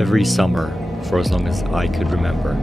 Every summer, for as long as I could remember,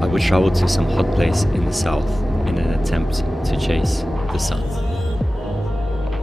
I would travel to some hot place in the south in an attempt to chase the sun.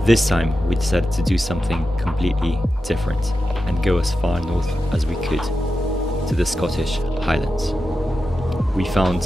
This time, we decided to do something completely different and go as far north as we could to the Scottish Highlands. We found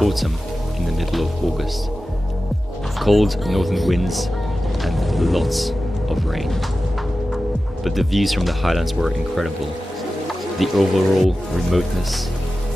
autumn in the middle of August, cold northern winds and lots of rain. But the views from the Highlands were incredible. The overall remoteness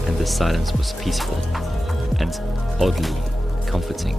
and the silence was peaceful and oddly comforting.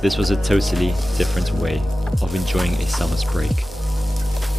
This was a totally different way of enjoying a summer's break,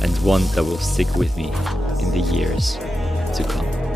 and one that will stick with me in the years to come.